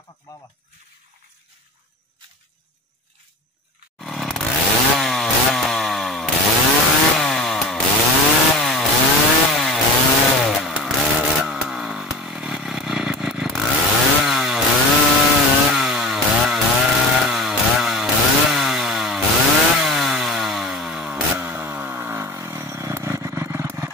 kapak ke bawah.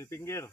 di pinggir